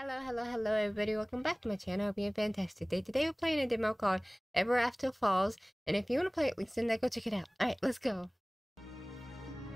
Hello, hello, hello everybody. Welcome back to my channel. Have a fantastic day. Today we're playing a demo called Ever After Falls. And if you want to play it, links in there. Go check it out. Alright, let's go.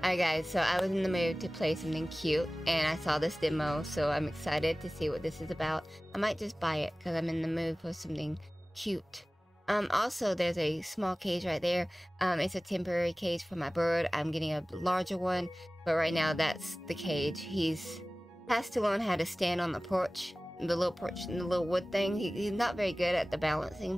Alright guys, so I was in the mood to play something cute. And I saw this demo, so I'm excited to see what this is about. I might just buy it because I'm in the mood for something cute. Um, also, there's a small cage right there. Um, it's a temporary cage for my bird. I'm getting a larger one. But right now, that's the cage. He's has to learn how to stand on the porch, the little porch, and the little wood thing. He, he's not very good at the balancing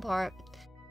part,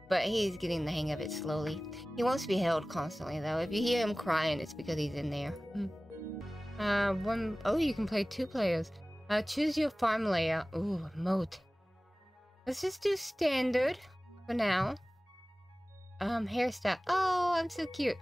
but he's getting the hang of it slowly. He wants to be held constantly, though. If you hear him crying, it's because he's in there. Hmm. Uh, one, oh, you can play two players. Uh, choose your farm layout. Ooh, mode. Let's just do standard for now. Um, hairstyle. Oh, I'm so cute.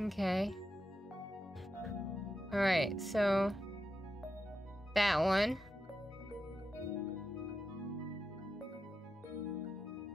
Okay. Alright, so that one.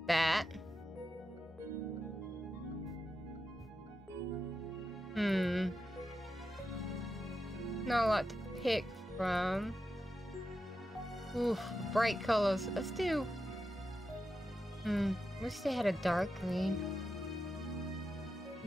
That. Hmm. Not a lot to pick from. Oof, bright colors. Let's do. Hmm. Wish they had a dark green.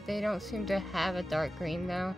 They don't seem to have a dark green though.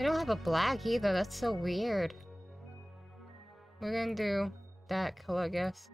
They don't have a black either. That's so weird. We're gonna do that color, I guess.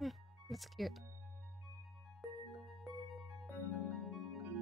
Hmm, that's cute.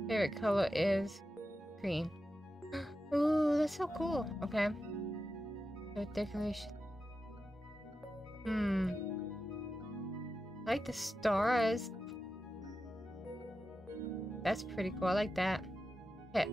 Favorite color is green. Ooh, that's so cool. Okay. Decoration. Hmm. I like the stars. That's pretty cool. I like that pet.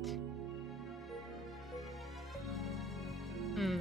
Hmm.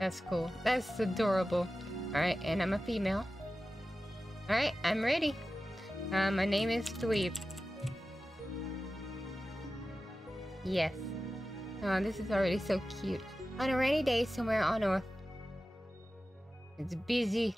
That's cool. That's adorable. Alright, and I'm a female. Alright, I'm ready. Uh, my name is Dweeb. Yes. Oh, this is already so cute. On a rainy day somewhere on Earth. It's busy.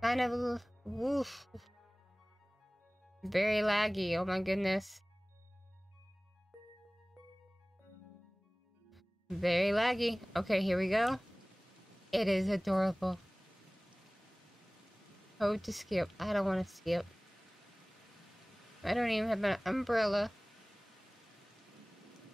Kind of... Woof. Very laggy, oh my goodness. Very laggy. Okay, here we go. It is adorable. Code to skip. I don't want to skip. I don't even have an umbrella.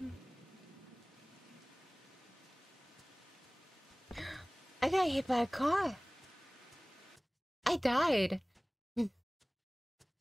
I got hit by a car. I died. oh,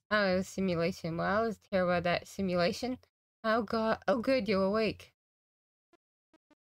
it was simulation. Well, I was terrible at that simulation. Oh god. Oh good, you're awake.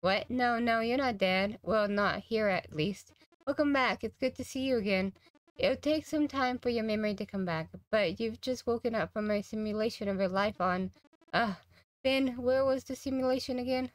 What? No, no, you're not dead. Well, not here at least. Welcome back. It's good to see you again. It'll take some time for your memory to come back, but you've just woken up from a simulation of your life on... Uh, Finn, where was the simulation again?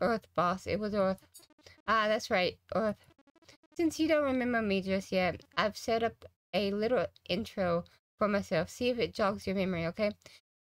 Earth, boss. It was Earth. Ah, that's right. Earth. Since you don't remember me just yet, I've set up a little intro for myself. See if it jogs your memory, okay?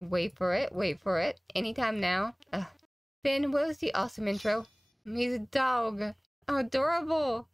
Wait for it. Wait for it. Anytime now. Ugh. Finn, what was the awesome intro? He's a dog. Adorable.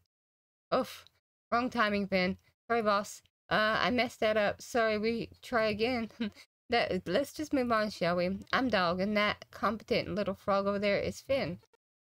Oof. Wrong timing, Finn. Sorry, boss. Uh, I messed that up. Sorry, we try again. that Let's just move on, shall we? I'm Dog, and that competent little frog over there is Finn.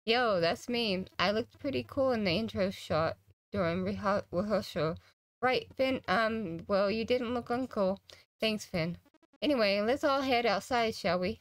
Yo, that's me. I looked pretty cool in the intro shot during rehearsal. Right, Finn? Um, well, you didn't look uncool. Thanks, Finn. Anyway, let's all head outside, shall we?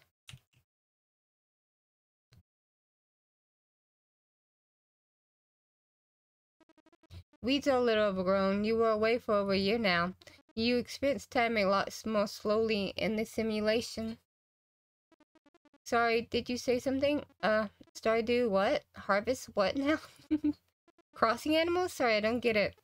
Weeds are a little overgrown. You were away for over a year now. You experience time a lot more slowly in the simulation. Sorry, did you say something? Uh, Stardew what? Harvest what now? Crossing animals? Sorry, I don't get it.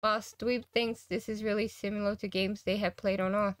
Boss Dweeb thinks this is really similar to games they have played on Earth.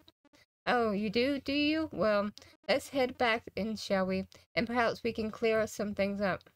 Oh, you do, do you? Well, let's head back in, shall we? And perhaps we can clear some things up.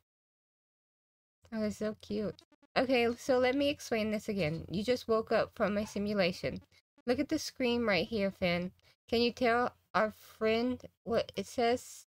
Oh, they're so cute. Okay, so let me explain this again. You just woke up from a simulation. Look at the screen right here, Finn. Can you tell our friend what it says?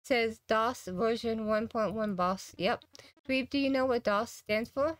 It says DOS version 1.1 boss. Yep. Dweeb, do you know what DOS stands for?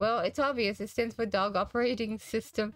Well, it's obvious. It stands for Dog Operating System.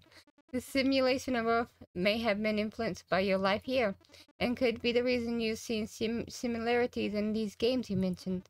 The simulation of Earth may have been influenced by your life here, and could be the reason you've seen sim similarities in these games you mentioned.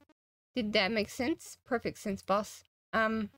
Did that make sense? Perfect sense, boss. Um,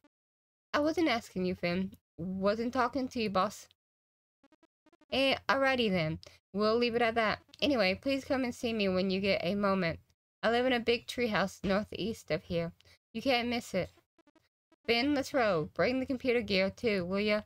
I wasn't asking you, Finn. Wasn't talking to you, boss. Eh, alrighty then. We'll leave it at that. Anyway, please come and see me when you get a moment. I live in a big treehouse northeast of here. You can't miss it. Finn, let's roll. Bring the computer gear too, will ya?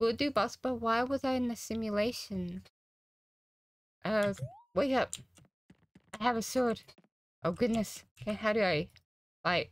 Will do, boss, but why was I in the simulation? Uh, wake up. I have a sword. Oh goodness. Okay, how do I fight?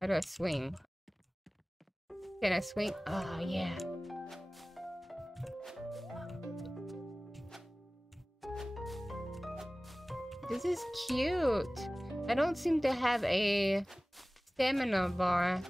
How do I swing? Can I swing? Oh yeah. This is cute. I don't seem to have a stamina bar.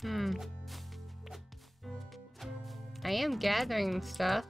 Hmm. I am gathering stuff.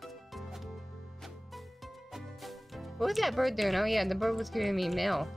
What was that bird doing? Oh yeah, the bird was giving me mail.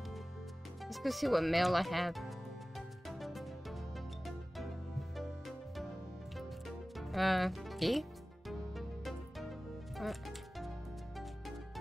Let's go see what mail I have. Uh, key? What?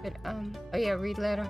But, um, oh yeah, read letter.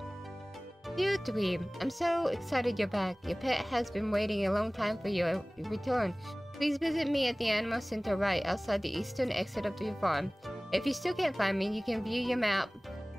Dear Dweeb, I'm so excited you're back. Your pet has been waiting a long time for your return. Please visit me at the Animal Center right outside the eastern exit of the farm. If you still can't find me, you can view your map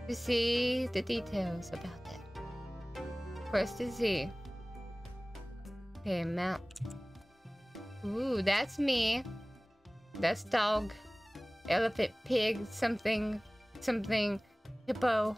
to see the details about it. Press the Z. Okay, map. Ooh, that's me. That's dog. Elephant, pig, something, something, hippo.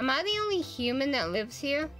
Am I the only human that lives here?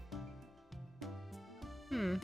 Hmm.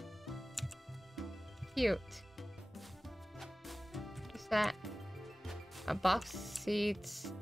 Cute What's that? A box seats.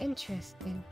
Interesting.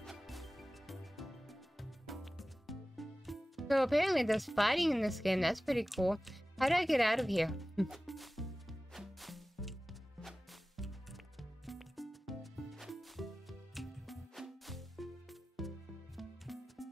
So apparently there's fighting in this game. That's pretty cool. How do I get out of here?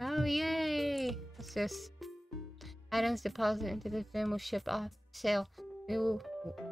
oh, yay! What's this? Items deposited into the film will ship off sale. We, will,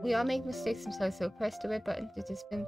we all make mistakes sometimes, so press the red button to disband.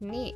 Neat.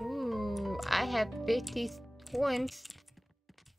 Ooh, I have 50 coins.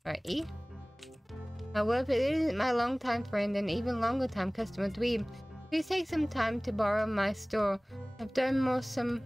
Alright, E. However, it isn't my longtime friend and even longer time customer Dweeb. Please take some time to borrow my store. I've done more some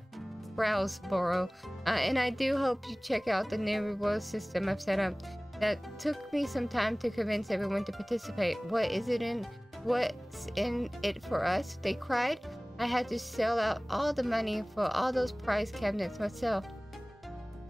browse borrow. Uh, and I do hope you check out the new reward system I've set up. That took me some time to convince everyone to participate. What is it in? What's in it for us? They cried. I had to sell out all the money for all those prize cabinets myself.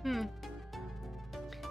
Hmm.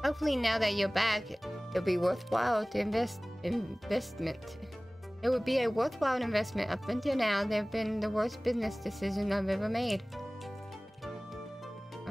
Hopefully now that you're back, it'll be worthwhile to invest investment. It would be a worthwhile investment. Up until now, they've been the worst business decision I've ever made.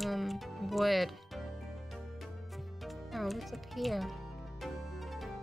Um, wood. Oh, what's up here?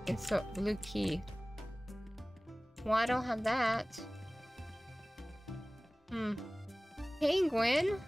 A blue key. Well, I don't have that. Hmm. Penguin?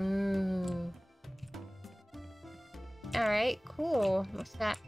Ooh. Alright, cool. What's that?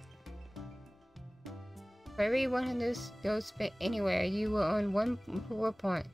For every 100 goes spent anywhere, you will earn one power point.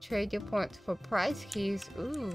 Trade your points for prize keys. Ooh.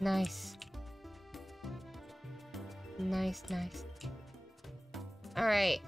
Nice. Nice, nice. Alright.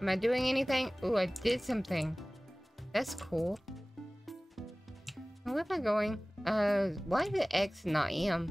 Am I doing anything? Oh, I did something. That's cool. Where am I going? Uh, why the X not M?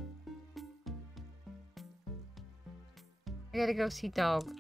I gotta go see dog.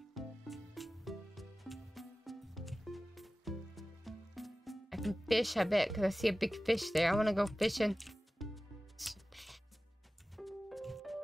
I can fish, I bet, because I see a big fish there. I want to go fishing.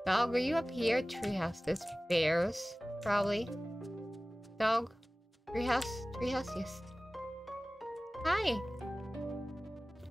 Dog, are you up here? Treehouse. There's bears, probably. Dog? Treehouse? Treehouse? Yes. Hi.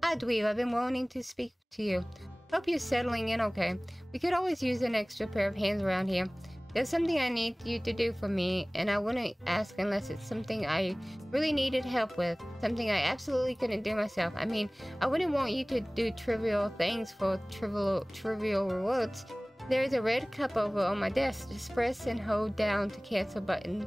Hi. I've been wanting to speak to you. Hope you're settling in okay. We could always use an extra pair of hands around here. There's something I need you to do for me, and I wouldn't ask unless it's something I really needed help with. Something I absolutely couldn't do myself. I mean, I wouldn't want you to do trivial things for trivial trivial rewards. There is a red cup over on my desk. Just press and hold down to cancel button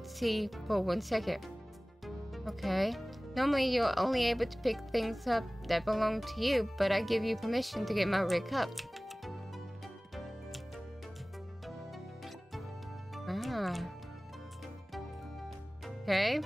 C for one second. Okay. Normally you're only able to pick things up that belong to you, but I give you permission to get my red cup. Ah. Okay.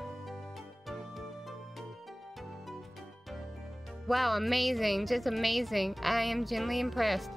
Wow, amazing. Just amazing. I am genuinely impressed.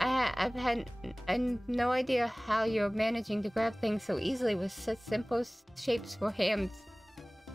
I ha I've had I no idea how you're managing to grab things so easily with such simple shapes for hands.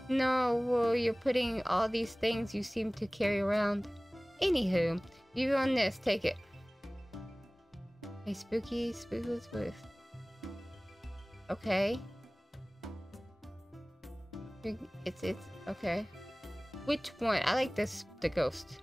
No, well, you're putting all these things you seem to carry around. Anywho, you on this, take it. A spooky, spooky booth. Okay. It's, it's, okay. Which one? I like this, the ghost.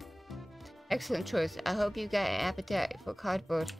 Excellent choice. I hope you got an appetite for cardboard.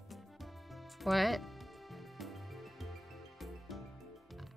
What?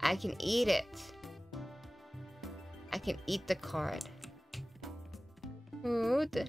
I can eat it. I can eat the card. Food.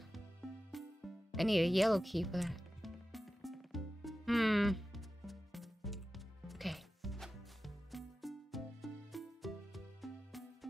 I need a yellow key for that. Hmm. Okay.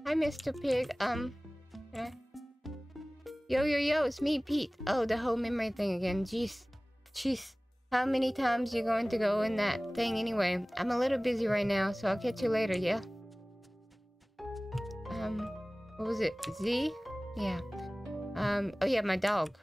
Hi, Mr. Pig. Um, Yo, yo, yo, it's me, Pete. Oh, the whole memory thing again. Jeez. Jeez. How many times you going to go in that thing anyway? I'm a little busy right now, so I'll catch you later, yeah? Um, what was it? Z? Yeah. Um, oh yeah, my dog.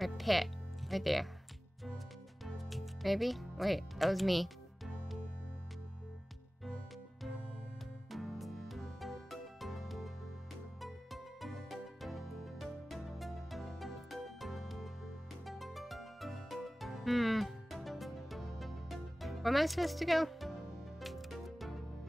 My pet. Right there. Maybe? Wait, that was me. To go?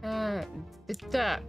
Uh, the duck.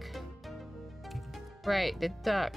Right, the duck.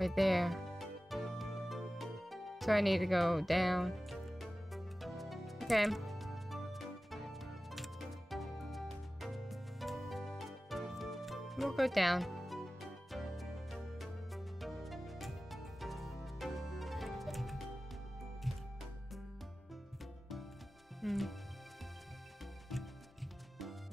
Right there. So I need to go down. Okay. We'll go down. Hmm.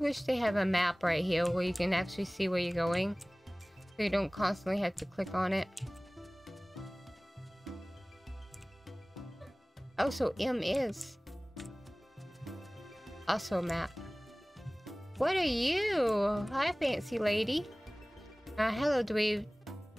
Wish they have a map right here where you can actually see where you're going. So you don't constantly have to click on it. Oh, so M is also a map. What are you? Hi, fancy lady. Uh, hello, dweeb.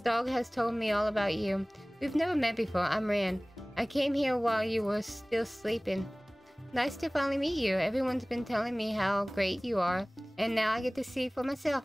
Dog has told me all about you. We've never met before. I'm Ran. I came here while you were still sleeping. Nice to finally meet you. Everyone's been telling me how great you are, and now I get to see for myself.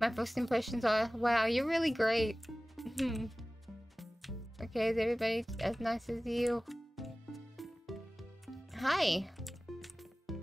My first impressions are, wow, you're really great. okay, is everybody as nice as you? Hi.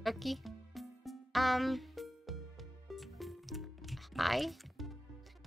Rookie. Um. Hi.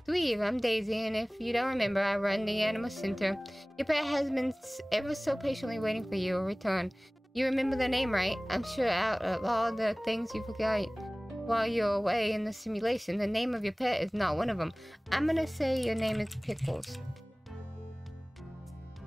Dweeb, I'm Daisy, and if you don't remember, I run the Animal Center. Your pet has been ever so patiently waiting for your return. You remember the name, right? I'm sure out of all the things you forgot while you're away in the simulation, the name of your pet is not one of them. I'm gonna say your name is Pickles.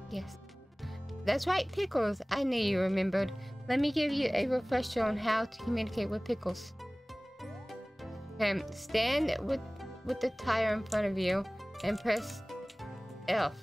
Yes. That's right, Pickles. I knew you remembered. Let me give you a refresher on how to communicate with Pickles. Okay, stand with with the tire in front of you and press F.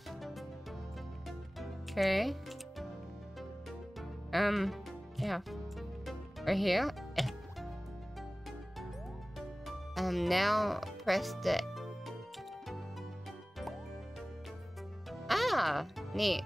Okay. Um, yeah. Right here. Um, now press the... Ah, neat.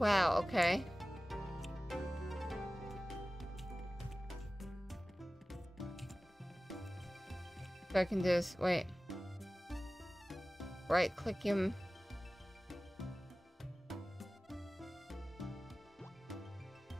Wow, okay. I can just, wait right click him.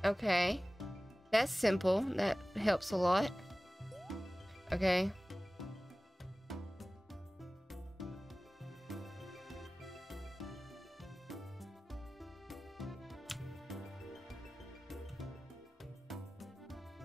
Okay. That's simple. That helps a lot. Okay.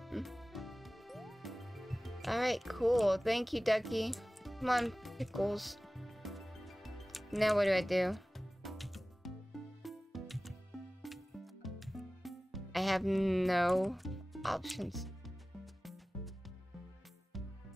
Hmm. Alright, cool. Thank you, Ducky. Come on, Pickles. Now what do I do? I have no options.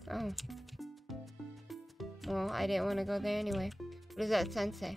Oh. Well, I didn't want to go there anyway. What does that say?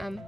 Um,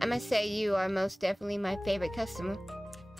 I must say you are most definitely my favorite customer.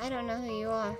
I don't know who you are.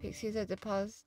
Pixies are deposit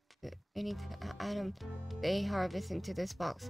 any item they harvest into this box.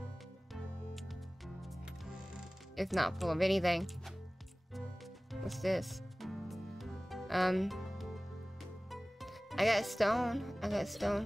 It's not full of anything. What's this? Um, I got stone. I got stone.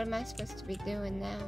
What am I supposed to be doing now?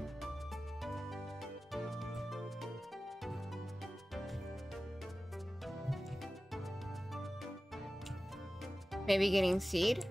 Maybe getting seed?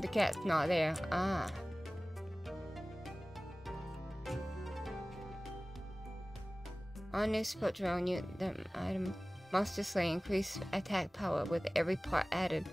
The cat's not there. Ah. On new spot around you, the item Monster Slay increase attack power with every part added.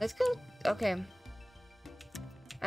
Let's go. Okay.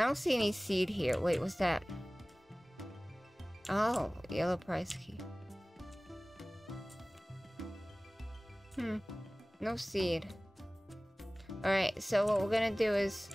I don't see any seed here. Wait, what's that? Oh, yellow price key. Hmm. No seed. Alright, so what we're gonna do is...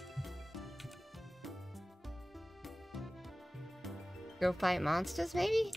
Go fight monsters, maybe?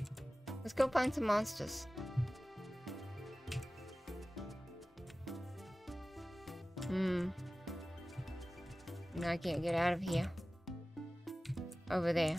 Let's go find some monsters. Hmm. I can't get out of here. Over there.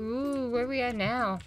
Ooh, where we at now?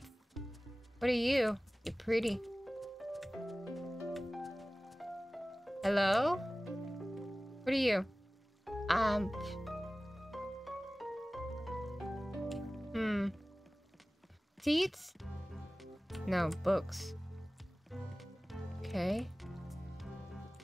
What are you? You're pretty. Hello? What are you? Um. Seats? No, books. Okay.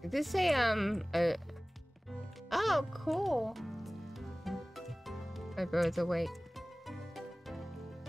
Did this say, um. Oh, cool. My bird's awake.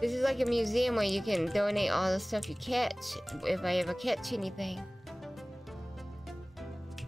This is like a museum where you can donate all the stuff you catch, if I ever catch anything.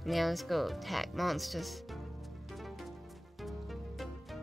Now let's go attack monsters.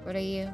What are you?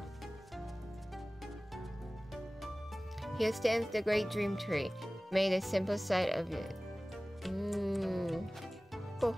Here stands the great dream tree, made a simple sight of it. Ooh. Cool.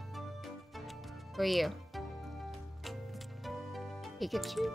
Who are you? Pikachu?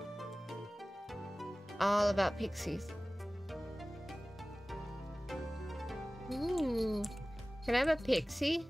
All about pixies. Ooh. Can I have a pixie?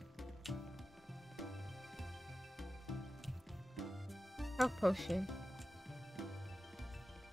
Health potion.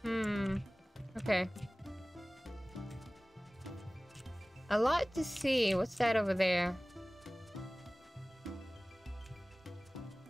Hmm. Okay. A lot to see. What's that over there?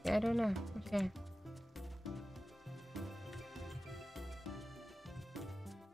I don't know. Okay.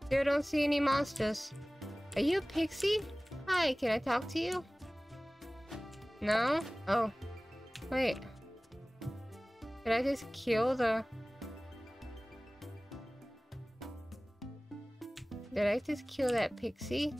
Still don't see any monsters. Are you a pixie? Hi, can I talk to you? No? Oh. Wait. Did I just kill the... Did I just kill that pixie?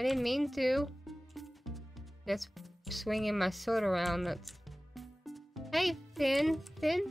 I didn't mean to. Just swinging my sword around. That's. Hey, Finn. Finn?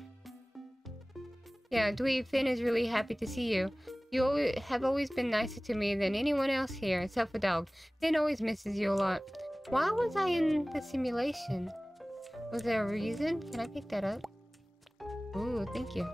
Yeah, Dweeb, Finn is really happy to see you. You have always been nicer to me than anyone else here, except for Dog. Finn always misses you a lot. Why was I in the simulation? Was there a reason? Can I pick that up? Ooh, thank you.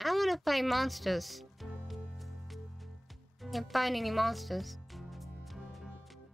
I want to fight monsters. Can't find any monsters.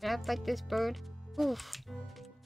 Can I fight this bird? Oof.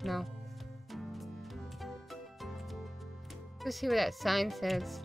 No. Let's see what that sign says.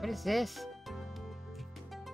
What is this?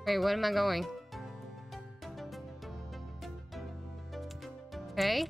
Wait, what am I going? Okay.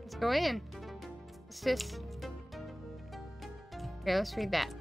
Let's go in. What's this? Okay, let's read that.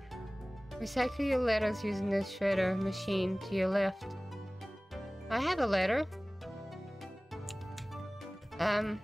Recycle your letters using the shredder machine to your left. I have a letter. Um.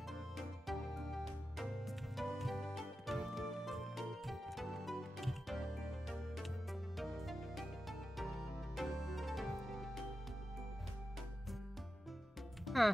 Huh.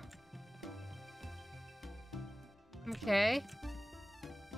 Okay.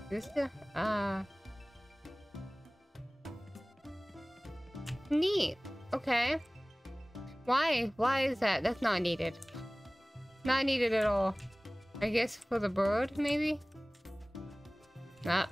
This the Why? Why is that? That's not needed. Not needed at all. I guess for the bird, maybe? Nah.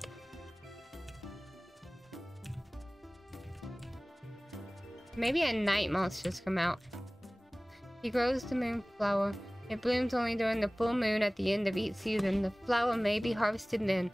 Maybe at night monsters come out. He grows the moonflower. It blooms only during the full moon at the end of each season. The flower may be harvested then.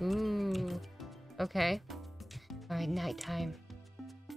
Ooh. Okay. Alright, nighttime.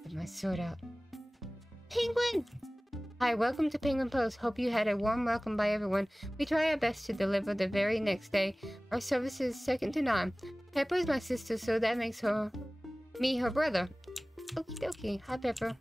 Get my sword out. Penguin! Hi, welcome to Penguin Post. Hope you had a warm welcome by everyone. We try our best to deliver the very next day. Our service is second to none. Pepper is my sister, so that makes her... me her brother. Okie dokie. Hi, Pepper.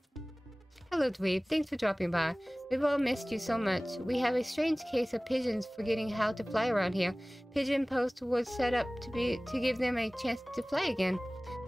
Hello, Dweeb. Thanks for dropping by. We've all missed you so much. We have a strange case of pigeons forgetting how to fly around here. Pigeon Post was set up to be to give them a chance to fly again.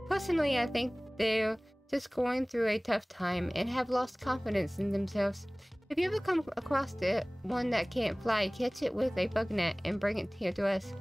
Personally, I think they're just going through a tough time and have lost confidence in themselves. If you ever come across the one that can't fly, catch it with a bug net and bring it here to us.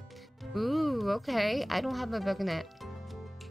Ooh, okay. I don't have a bug net.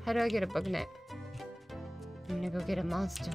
How do I get a bug net? I'm gonna go get a monster.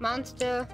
Monster.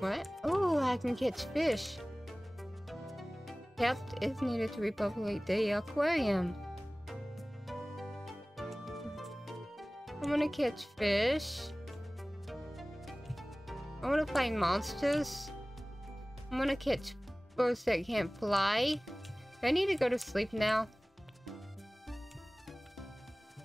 What? Oh, I can catch fish. Depth is needed to repopulate the aquarium. I'm gonna catch fish. I wanna find monsters. I'm gonna catch birds that can't fly. I need to go to sleep now?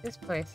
This place.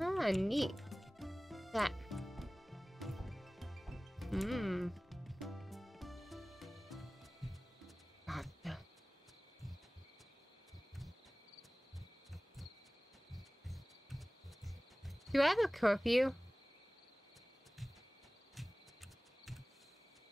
Ah, neat. That. Do I have a curfew?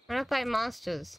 I to fight monsters.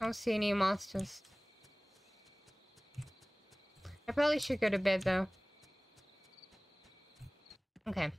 I don't see any monsters. I probably should go to bed though. Okay.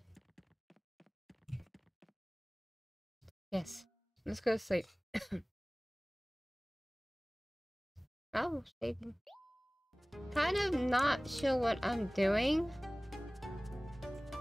Yes. Let's go to sleep. oh, saving. Kind of not sure what I'm doing.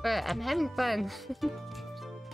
But I'm having fun.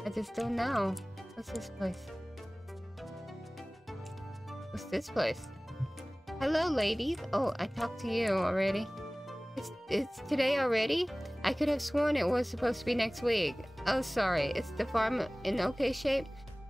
I just don't know. What's this place? What's this place? Hello, ladies. Oh, I talked to you already. It's, it's today already? I could have sworn it was supposed to be next week. Oh, sorry. It's the farm in okay shape?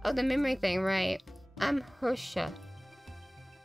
Oh, the memory thing, right. I'm Hersha.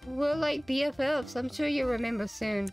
We're like BFFs. I'm sure you'll remember soon.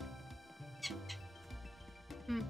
Hmm.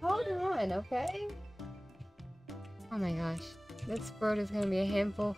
Hold on, okay? Oh my gosh. This bird is gonna be a handful.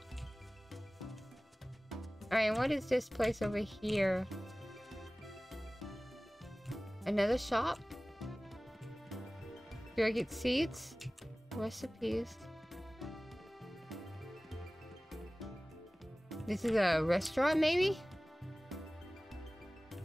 Alright, what is this place over here? Another shop? Do I get seeds? Recipes? This is a restaurant, maybe?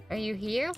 Are you here?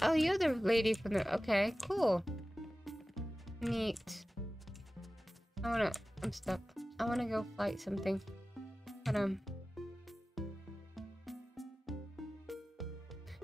Oh, you're the lady from the... Okay, cool. Neat. I wanna... I'm stuck. I wanna go fight something. But, um...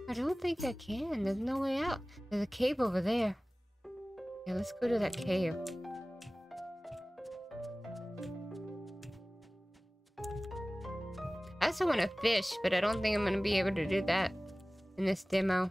I don't think I can. There's no way out. There's a cave over there. Yeah, let's go to that cave. also want to fish, but I don't think I'm going to be able to do that in this demo.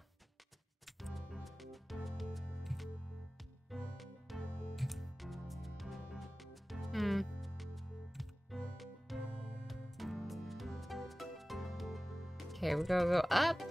Hmm. Okay, we're gonna go up.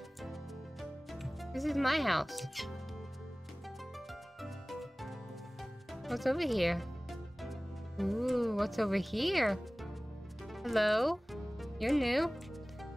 This is my house. What's over here? Ooh, what's over here? Hello? You're new?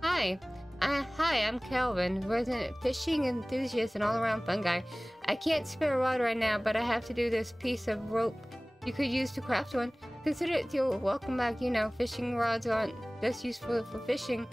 Hi. Uh, hi, I'm Calvin, resident fishing enthusiast and all-around fun guy. I can't spare a rod right now, but I have to do this piece of rope you could use to craft one. Consider it your welcome back, you know, fishing rods aren't just useful for fishing.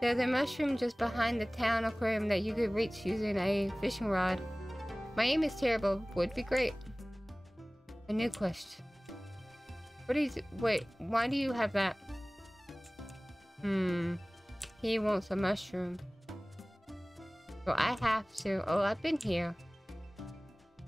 There's a mushroom just behind the town aquarium that you could reach using a fishing rod. My aim is terrible, would be great. A new quest. What is- wait, why do you have that? Hmm. He wants a mushroom. So I have to. Oh, I've been here.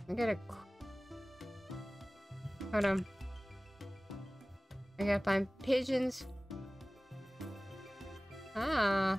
I gotta. Hold on. I gotta find pigeons. Ah.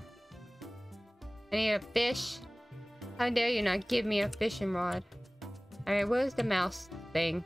I need a fish. How dare you not give me a fishing rod? Alright, where's the mouse thing?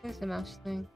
Where's the mouse thing?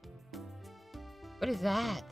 What is that?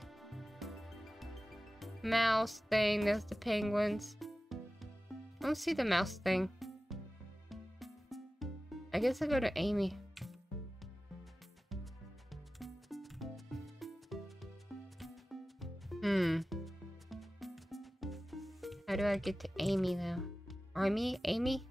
Mouse thing. There's the penguins. I don't see the mouse thing. I guess I go to Amy. Hmm. How do I get to Amy though? Army? Amy?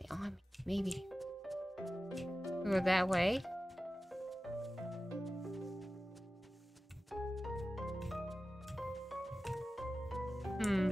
The army, maybe. Go that way. Hmm.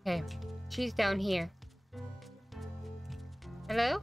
Okay. She's down here. Hello?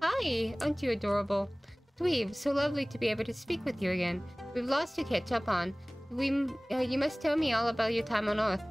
Hi! Aren't you adorable? Dweeb, so lovely to be able to speak with you again. We've lots to catch up on. We, uh, you must tell me all about your time on Earth.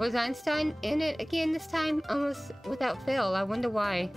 Was Einstein in it again this time? Almost without fail. I wonder why.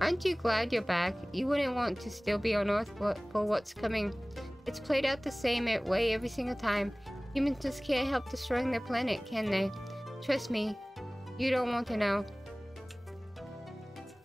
Aren't you glad you're back? You wouldn't want to still be on Earth for what's coming. It's played out the same way every single time. Humans just can't help destroying their planet, can they? Trust me, you don't want to know.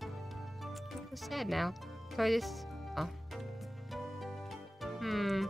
I feel sad now. Sorry, this... Oh. Hmm.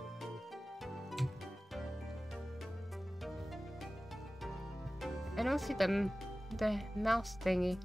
I don't see the, the mouse thingy.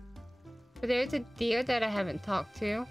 But there's a deer that I haven't talked to.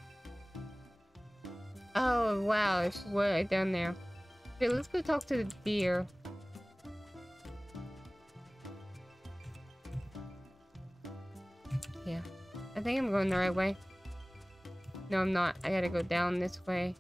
Oh, wow, it's way down there. Okay, let's go talk to the deer. Yeah. I think I'm going the right way. No, I'm not. I gotta go down this way.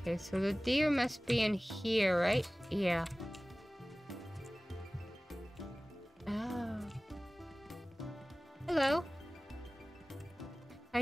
Okay, so the deer must be in here, right? Yeah.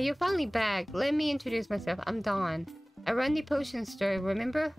Are finally back? Let me introduce myself. I'm Dawn. I run the potion store, remember?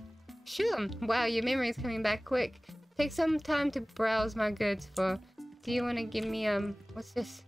Sure. Wow, your memory is coming back quick. Take some time to browse my goods for... Do you want to give me, um... What's this?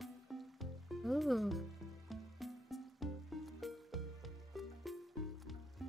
Ooh.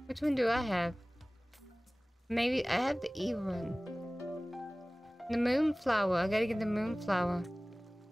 Which one do I have? Maybe I have the E one. The moonflower. I gotta get the moonflower.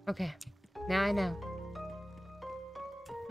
Okay. Now I know.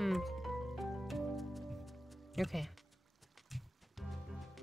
Hmm. Okay.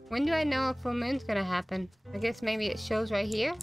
When do I know a full moon's gonna happen? I guess maybe it shows right here?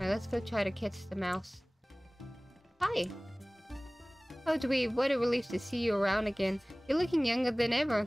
Alright, let's go try to catch the mouse. Hi! Oh, Dweeb, what a relief to see you around again. You're looking younger than ever.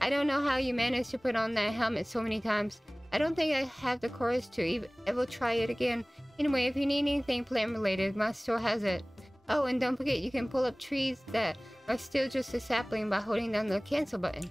I don't know how you managed to put on that helmet so many times. I don't think I have the courage to ever try it again. Anyway, if you need anything plant related, my store has it. Oh, and don't forget you can pull up trees that are still just a sapling by holding down the cancel button.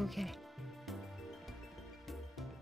Okay.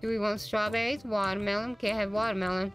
Do we want strawberries? Watermelon? Can't have watermelon.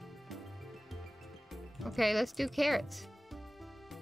Okay, let's do carrots.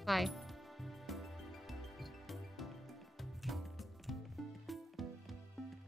Bye.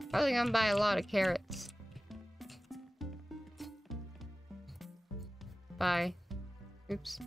Probably gonna buy a lot of carrots. Bye. Oops.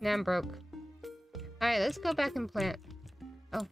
Now I'm broke. Alright, let's go back and plant. Oh.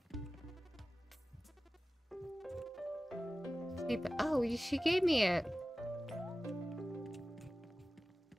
Oh, she gave me it.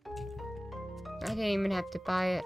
I didn't even have to buy it.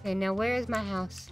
Okay, now where is my house?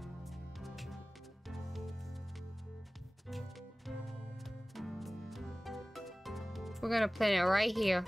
We're gonna plant it right here.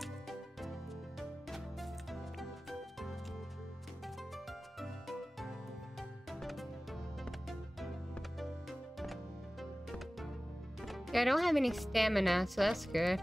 Yeah, I don't have any stamina, so that's good.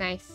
Nice.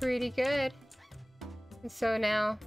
Pretty good. And so now...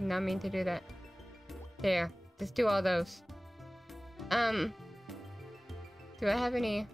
Not mean to do that. There. Just do all those. Um... Do I have any...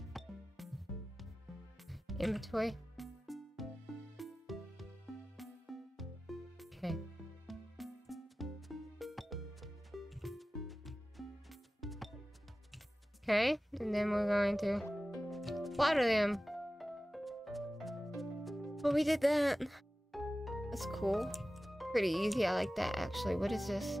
Pretty easy. I like that, actually. What is this?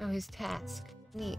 Oh, his task. Neat.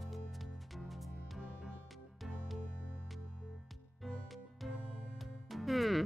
Hmm.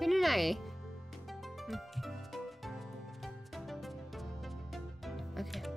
Didn't I? Hmm. Okay.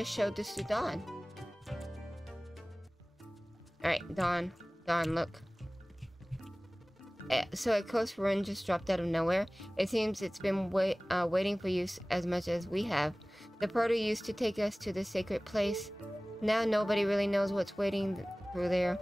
Have showed this to Dawn. Alright, Dawn. Dawn, look. Uh, so a coast run just dropped out of nowhere. It seems it's been uh, waiting for you as much as we have. The portal used to take us to the sacred place. Now nobody really knows what's waiting through there.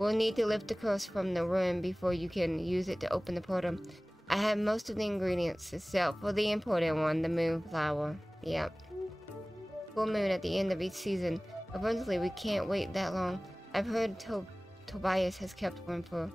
We'll need to lift the curse from the ruin before you can use it to open the portal. I have most of the ingredients except for the important one, the moonflower. Yep. Full moon at the end of each season. Eventually, we can't wait that long. I've heard to Tobias has kept one for...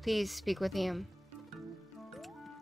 Please speak with him.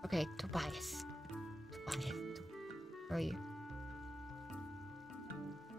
Okay, Tobias. Tobias. Where are you?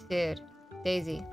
Sid. Daisy.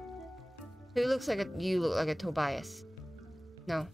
Who looks like a... You look like a Tobias. No.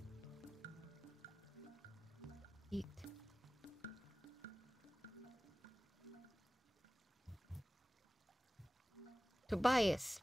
Tobias.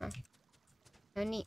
Huh. No neat.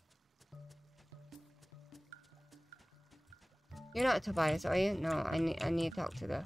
You're not Tobias, are you? No, I need I need to talk to the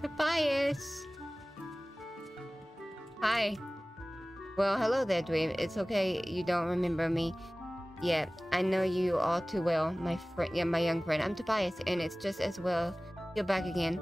Tobias. Hi. Well, hello there, Dwayne. It's okay you don't remember me. Yeah, I know you all too well, my friend. Yeah, my young friend. I'm Tobias, and it's just as well you're back again.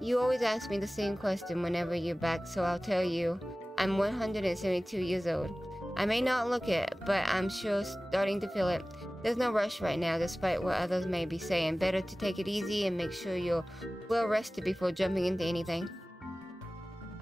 You always ask me the same question whenever you're back, so I'll tell you. I'm 172 years old. I may not look it, but I'm sure starting to feel it. There's no rush right now, despite what others may be saying. Better to take it easy and make sure you're well rested before jumping into anything.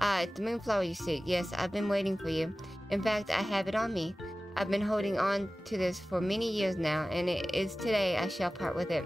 Ah, it's the moonflower you seek. Yes, I've been waiting for you. In fact, I have it on me. I've been holding on to this for many years now, and it is today I shall part with it.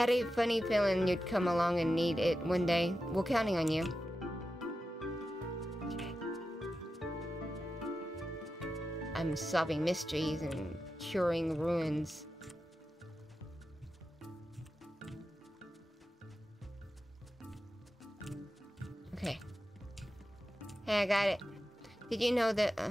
Had a funny feeling you'd come along and need it one day. We're counting on you. I'm solving mysteries and curing ruins. Okay. Hey, I got it. Did you know that... Uh,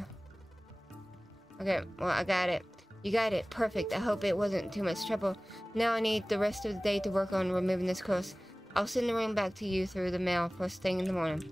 Okay, well, I got it. You got it. Perfect. I hope it wasn't too much trouble. Now I need the rest of the day to work on removing this curse. I'll send the ring back to you through the mail first thing in the morning.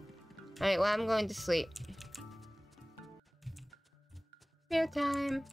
Alright, well, I'm going to sleep. Spare time.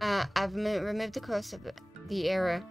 Uh, I've removed the curse of the error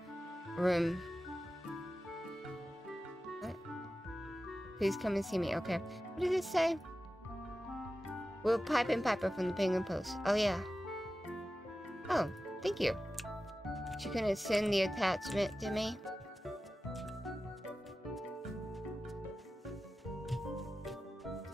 room. What? Please come and see me. Okay. What does it say? Will Pipe and Piper from the Penguin Post. Oh, yeah. Oh, thank you. She couldn't send the attachment to me.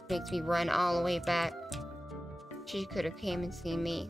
Makes me run all the way back. She could have came and seen me.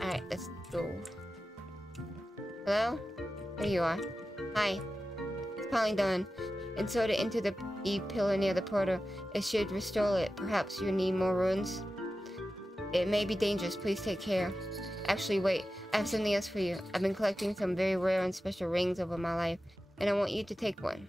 Alright, let's go. Hello? There you are. Hi. It's finally done. Insert it into the E pillar near the portal. It should restore it. Perhaps you need more runes? It may be dangerous. Please take care. Actually, wait. I have something else for you. I've been collecting some very rare and special rings over my life, and I want you to take one.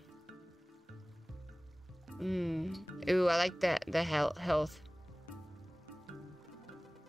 Hmm. Ooh, I like that. The health.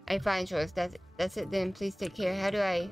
I find choice. That's. That's it then. Please take care. How do I...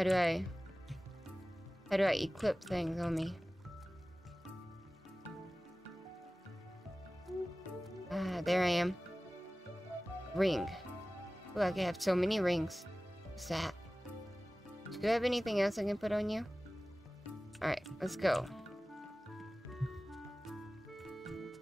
How do I... How do I equip things on me? Ah, there I am. Ring. Ooh, I can have so many rings. What's that? Do you have anything else I can put on you? Alright, let's go.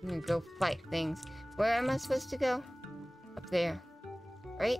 I'm gonna go fight things. Where am I supposed to go? Up there. Right?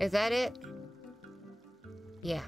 Is that it? Yeah.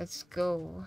Let's go.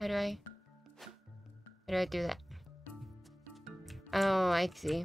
How do I... How do I do that? Oh, I see.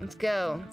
Let's go.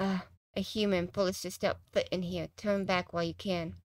Uh, a human. Polish just step foot in here. Turn back while you can.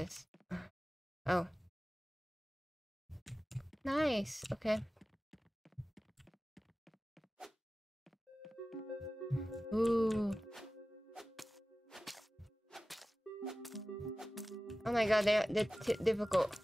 This? Oh. Nice. Okay. Ooh. Oh my god, they're, they're difficult.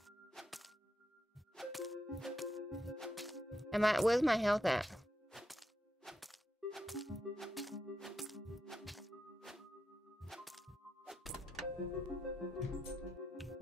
Am I, where's my health at?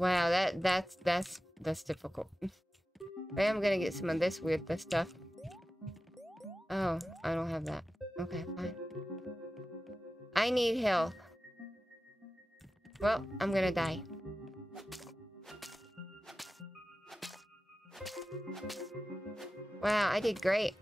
Wow, that, that's, that's, that's difficult. I'm gonna get some of this weird this stuff. Oh, I don't have that. Okay, fine. I need health. Well, I'm gonna die. Wow, I did great.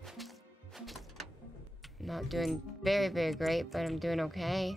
Not doing very, very great, but I'm doing okay.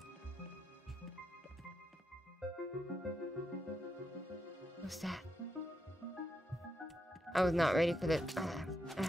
I was not ready for the... Uh, uh.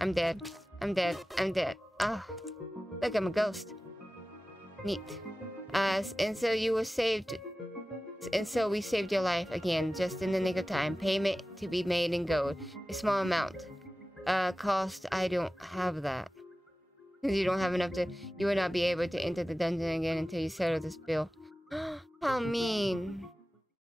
I'm dead. I'm dead. I'm dead. Oh, look, I'm a ghost. Neat. Uh, and so you were saved... And so we saved your life again, just in the nick of time. Payment to be made in gold. A small amount uh, cost, I don't have that. Because you don't have enough to... You will not be able to enter the dungeon again until you settle this bill. How mean.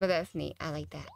But that's neat. I like that.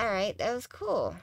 Alright, that was cool.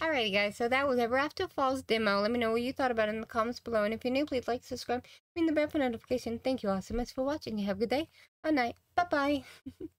Alrighty guys, so that was EverAfter Falls demo. Let me know what you thought about it in the comments below. And if you're new, please like, subscribe, ring the bell for notification. Thank you all so much for watching. You have a good day, a night. Bye-bye.